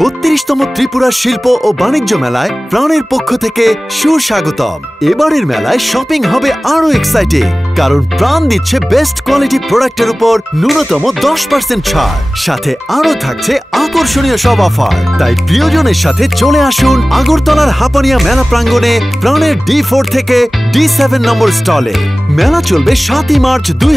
বত্রিশতম ত্রিপুরা শিল্প ও বাণিজ্য মেলায় প্রাণের পক্ষ থেকে সুস্বাগতম। এবারের মেলায় শপিং হবে আরও এক্সাইটিং কারণ প্রাণ দিচ্ছে বেস্ট কোয়ালিটি প্রোডাক্টের উপর ন্যূনতম দশ পার্সেন্ট ছাড়। সাথে আরও থাকছে আকর্ষণীয় সব অফার তাই প্রিয়জনের সাথে চলে আসুন আগরতলার হাপানিয়া মেলা প্রাঙ্গণে প্রাণের ডি ফোর থেকে ডি সেভেন নম্বর স্টলে মেলা চলবে সাতই মার্চ দুই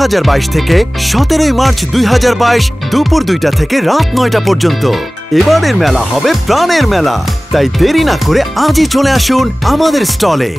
হাজার বাইশ থেকে সতেরোই মার্চ দুই হাজার বাইশ দুপুর দুইটা থেকে রাত নয়টা পর্যন্ত। এবারের মেলা হবে প্রাণের মেলা। তাই দেরি না করে আজই চলে আসুন আমাদের স্টলে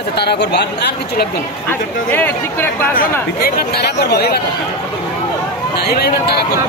আছে তারা করব। আর আর কিছু লাগবে না। ঠিক করে একবার আসো না। এবার তারা করব এবার না এবার এবার তারা করব।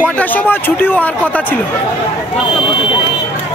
কটার সময় ছুটি হওয়ার কথা ছিল?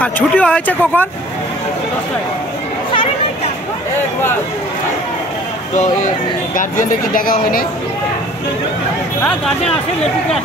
আর ছুটি হয়েছে কখন? তো গার্জিয়ানদের কি দেখা হয়নি? হ্যাঁ গার্জেন আসে লেটুকে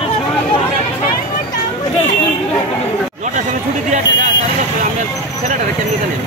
সাড়ে দশটা আমরা ছেলেটা কেমনি জানেন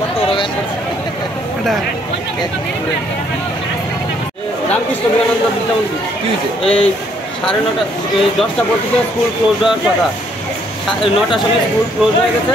কত রবেন এটা রামকৃষ্ণ বিবেকানন্দ কি এই সাড়ে নটা দশটা পঁচিশে স্কুল ক্লোজ হওয়ার কথা। নটার সময় স্কুল ক্লোজ হয়ে গেছে।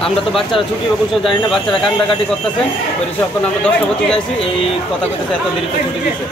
আমরা তো বাচ্চারা ছুটি কখন সময় জানি না বাচ্চারা কান্দাকাটি করতেছে। ওই যখন আমরা দশটা পঁচিশে আইসি এই কথা কইতেছে এত দেরিতে ছুটি দিচ্ছে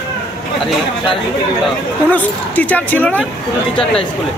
আর কোনো টিচার ছিল না? কোনো টিচার নাই স্কুলে।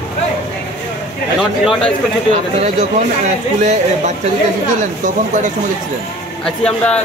ন- নটা স্কুল ছুটি হয়ে গেছে। আপনারা যখন স্কুলে বাচ্চা দিতে এসেছিলেন তখন কয়টার সময় দেখছিলেন? আছি আমরা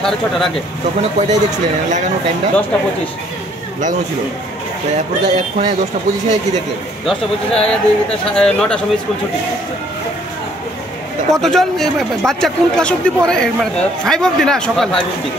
সাড়ে ছটার আগে। তখন কয়টায় দেখছিলেন? লাগানো টাইমটা দশটা পঁচিশ। লাগানো ছিল। তো এরপর এক্ষণে দশটা পঁচিশে কি দেখলেন? দশটা পঁচিশে আগে দিয়ে নটার সময় স্কুল ছুটি। কতজন বাচ্চা কোন ক্লাস অব্দি পড়ে? মানে ফাইভ অব্দি না সকাল? ফাইভ অব্দি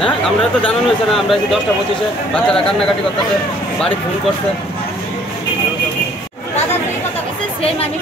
হ্যাঁ আমরা তো জানানো হয়েছে না আমরা যে দশটা পঁচিশে বাচ্চারা কান্নাকাটি করতেছে বাড়ি ফোন করছে। সেম আমি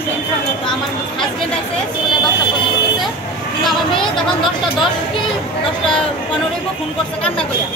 আমার হাজবেন্ড আছে স্কুলে দশটা পর্যন্ত গেছে কিন্তু আমার মেয়ে তখন দশটা দশ কি দশটা পনেরোই ফোন করছে কান্না কইরা।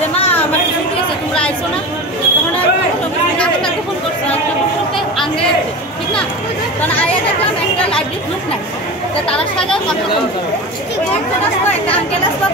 যে মা আমার ছুটি হয়েছে তোমরা আইসো না। তখন ফোন করছে ফোন করতে আঙ্গে ঠিক না? তখন আয়া দেখলাম একটা লাইব্রেরি গ্রুপ নাই। তো তারা সাথে কথা বলছে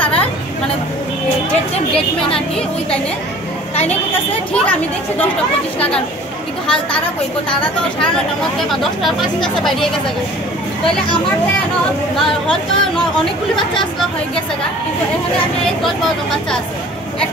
তারা মানে গেট গেটম্যান আর কি, ওই টাইমে তাইনে কইতাছে ঠিক, আমি দেখছি দশটা পঁচিশ লাগানো কিন্তু হাল তারা কই? তারা তো সাড়ে নটার দশটার পাঁচ কাছে বাইরে গেছে তাহলে আমার হয়তো অনেকগুলি বাচ্চা আসলো, হয়ে গেছে গা। কিন্তু এখানে আমি এই দশ বারোজন বাচ্চা আছে।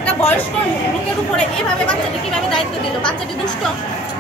একটা বয়স্ক লোকের উপরে এভাবে বাচ্চাটি কীভাবে দায়িত্ব দিল? বাচ্চাটি দুষ্ট।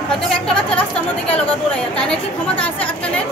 হয়তো একটা বাচ্চা রাস্তার মধ্যে গেল গা দৌড়াইয়া। তাই নাকি ক্ষমতা আছে আটকানের?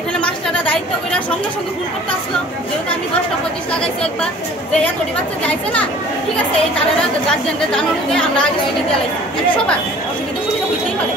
এখানে মাস্টাররা দায়িত্ব করে সঙ্গে সঙ্গে ভুল করতে আসলো। যেহেতু আমি দশটা পঁচিশ লাগাইছি একবার, যে এতটি বাচ্চা যাইছে না? ঠিক আছে, এই তারা গার্জেনদের জানানো যে আমরা আগে ছুটি দিয়ে লাইছি একশোবার অসুবিধা সুবিধা হইতেই পারে।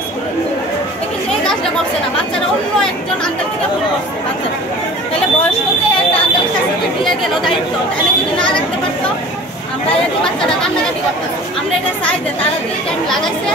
কাজটা করছে না। বাচ্চারা অন্য একজন আঙ্কেল থেকে ভুল করছে বাচ্চারা। তাহলে বয়স্ককে একটা যে দিয়ে গেল দায়িত্ব। তাহলে যদি না রাখতে পারতো আমরা এই বাচ্চারা কান্নাকাটি করতো আমরা এটা চাই যে তারা যে টাইম লাগাইছে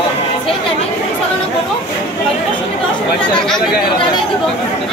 সেই টাইমে পরিচালনা করব। হয়তো সুবিধা অসুবিধা জানিয়ে দিব।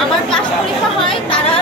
আমার ক্লাস পরীক্ষা হয় তারা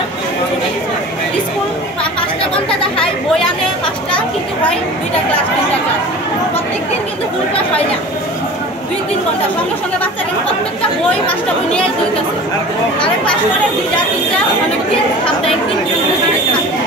স্কুল পাঁচটা ঘণ্টা দেখায় বই আনে পাঁচটা কিন্তু হয় দুইটা ক্লাস তিনটা ক্লাস প্রত্যেক দিন কিন্তু ক্লাস হয় না। দুই তিন ঘণ্টা। সঙ্গে সঙ্গে বাচ্চা কিন্তু প্রত্যেকটা বই পাঁচটা বই নিয়ে দিতেছে তারা ক্লাস করে দুইটা তিনটা অনেক দিন সাপ্তাহিক দিন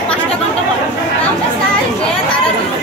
পাঁচটা ঘণ্টা হয় আমরা চাই যে তারা যদি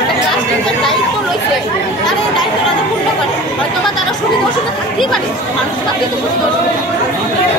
একটা ক্লাস টিচার দায়িত্ব রয়েছে তারা এই দায়িত্বটা তো পূর্ণ করে হয়তো বা তারা মানুষ তো কিন্তু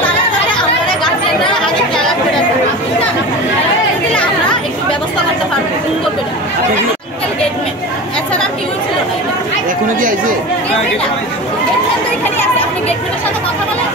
তারা তারা আমরা গার্জেনরা আগে করে দিলে আমরা একটু ব্যবস্থা করতে পারব সুন্দর করে। গেটম্যান এছাড়া কেউ ছিল না এখনও কি আইছে? গেটম্যান তো এখানেই আছে। আপনি গেটম্যানের সাথে কথা বলেন।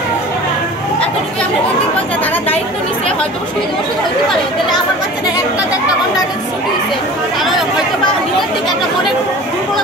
এতটুকু আমরা বলতে পারি যে তারা দায়িত্ব নিছে হয়তো সুবিধা অসুবিধা হইতে পারে। তাহলে আমার বাচ্চাটা একটা দেড়টা ঘণ্টা আগে ছুটি দিছে তারা হয়তো বা নিজের থেকে একটা মনের দুর্বলতা